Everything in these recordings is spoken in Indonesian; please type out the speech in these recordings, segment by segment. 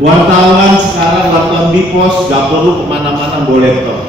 wartawan sekarang wartawan di pos nggak perlu ke mana-mana bawa laptop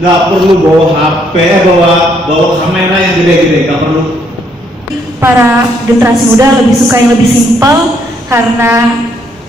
nggak perlu bawa HP bawa bawa kamera yang gede-gede nggak perlu para generasi muda lebih suka yang lebih simpel karena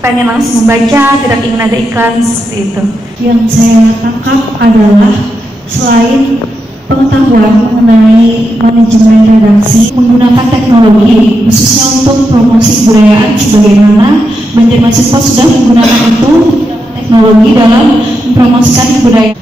pengen langsung membaca, tidak ingin ada iklan seperti itu. Yang saya tangkap adalah selain pengetahuan mengenai manajemen redaksi menggunakan teknologi khususnya untuk promosi kebudayaan sebagaimana Banjarmasin Post sudah menggunakan itu teknologi dalam mempromosikan kebudayaan.